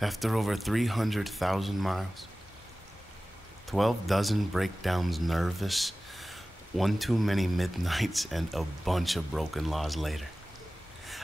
After over 300,000 miles, 12 dozen breakdowns nervous, one too many midnights, and a bunch of broken laws later.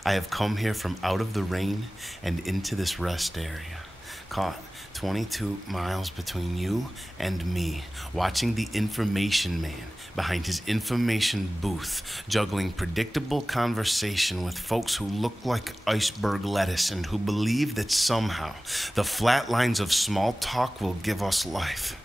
I have come here from out of the rain and into this rest area, caught 22 miles between you and me, watching the information man behind his information booth, juggling predictable conversation with folks who look like iceberg lettuce and who believe that somehow the flat lines of small talk will give us life.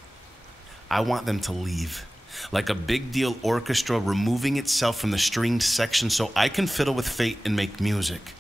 I want them to leave. Like a big deal orchestra removing itself from the stringed section so I can fiddle with fate and make music.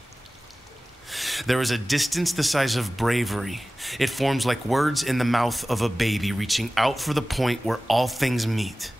There is a distance the size of bravery. It forms like words in the mouth of a baby, reaching out for the point where all things meet.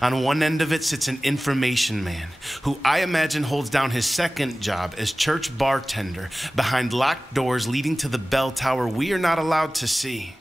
On one end of it sits an information man who I imagine holds down his second job as church bartender behind locked doors leading to the bell tower we are not allowed to see.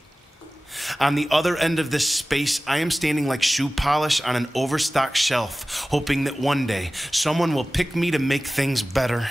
On the other end of this space, I am standing like shoe polish on an overstocked shelf, hoping that one day someone will pick me to make things better.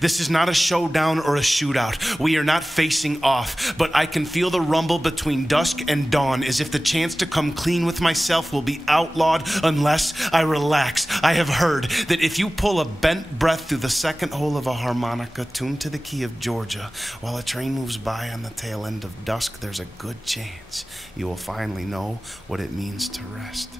This is not a showdown or a shootout. We are not facing off, but I can feel the rumble between dusk and dawn as if the chance to come clean with myself will be outlawed unless I relax. I have heard that if you pull a bent breath through the second hole of a harmonica tuned to the key of Georgia while a train moves by on the tail end of dusk, there's a good chance you will finally know what it means to rest.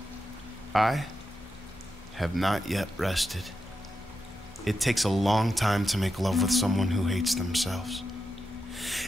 I have not yet rested. It takes a long time to make love with someone who hates themselves.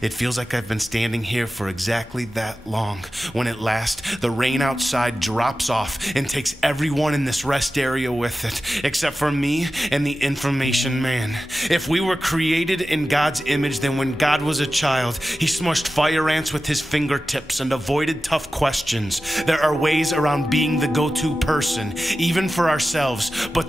It feels like I've been standing here for exactly that long when at last the rain outside drops off and takes everyone in this rest area with it, except for me and the information man. If we were created in God's image, then when God was a child, he smushed fire ants with his fingertips and avoided tough questions. There are ways around being the go to person, even for ourselves, but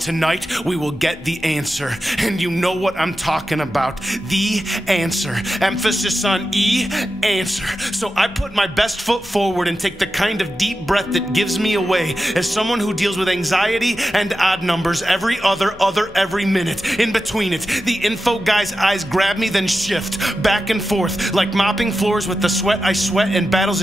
tonight we will get the answer. And you know what I'm talking about the answer. Emphasis on E, answer. So I put my best foot forward and take the kind of deep breath that gives me away as someone who deals with anxiety and odd numbers every other, other, every minute. In between it, the info guy's eyes grab me, then shift back and forth like mopping floors with the sweat I sweat and battles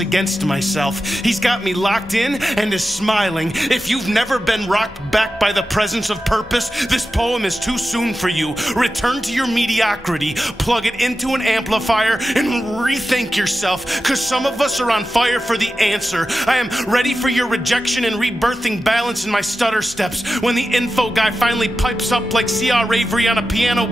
against myself. He's got me locked in and is smiling. If you've never been rocked back by the presence of purpose, this poem is too soon for you. Return to your mediocrity, plug it into an amplifier, and rethink yourself because some of us are on fire for the answer. I am ready for your rejection and rebirthing balance in my stutter steps when the info guy finally pipes up like C.R. Avery on a piano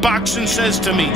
box and says to me,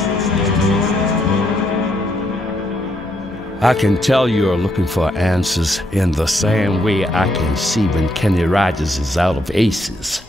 I can tell you are looking for answers in the same way I can see when Kenny Rogers is out of aces.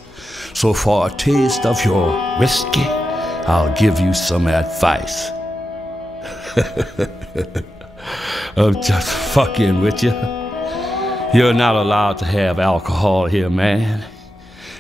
So, for a taste of your whiskey, I'll give you some advice. I'm just fucking with you. You're not allowed to have alcohol here, man.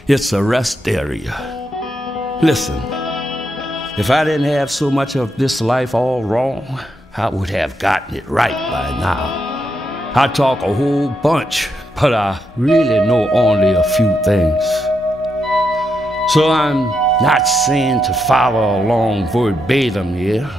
It's a rest area. Listen, if I didn't have so much of this life all wrong, I would have gotten it right by now. I talk a whole bunch, but I really know only a few things. So I'm not saying to follow along verbatim here.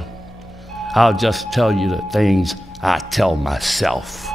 I'll just tell you the things I tell myself,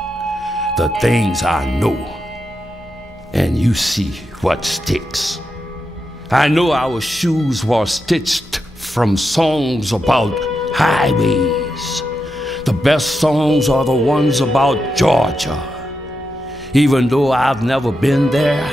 the things I know, and you see what sticks. I know our shoes were stitched from songs about highways. The best songs are the ones about Georgia. Even though I've never been there,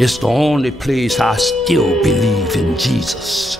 it's the only place I still believe in Jesus.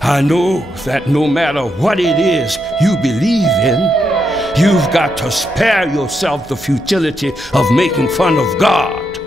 I know that no matter what it is you believe in, you've got to spare yourself the futility of making fun of God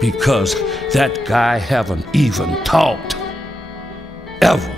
because that guy haven't even talked ever.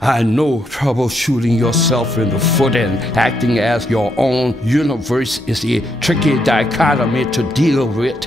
I know troubleshooting yourself in the foot and acting as your own universe is a tricky dichotomy to deal with.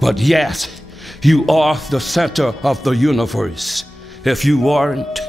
But yes, you are the center of the universe. If you weren't,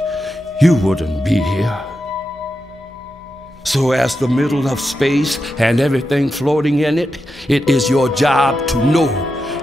you wouldn't be here. So, as the middle of space and everything floating in it, it is your job to know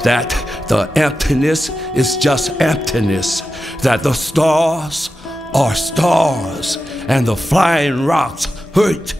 that the emptiness is just emptiness, that the stars are stars, and the flying rocks hurt.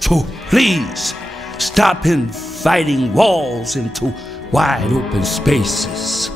So please stop inviting walls into wide open spaces.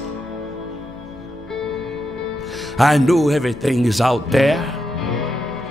I know everything is out there.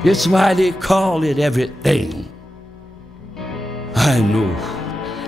It's why they call it everything. I know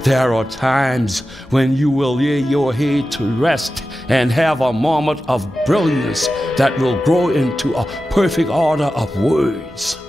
there are times when you will lay your head to rest and have a moment of brilliance that will grow into a perfect order of words,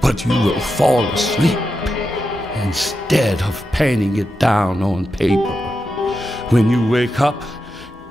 but you will fall asleep instead of painting it down on paper. When you wake up,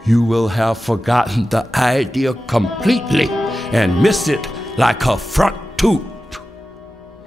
you will have forgotten the idea completely and miss it like a front tooth.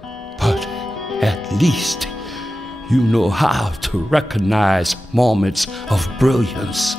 But at least you know how to recognize moments of brilliance.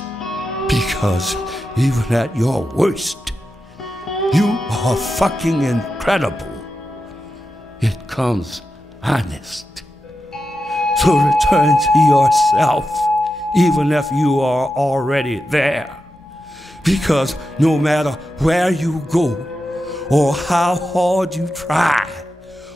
Because even at your worst, you are fucking incredible. It comes honest. So return to yourself, even if you are already there. Because no matter where you go, or how hard you try,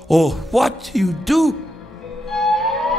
or what you do,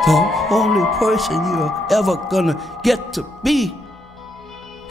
the only person you're ever gonna get to be.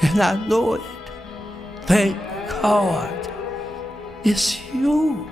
And I know it. Thank God. It's you.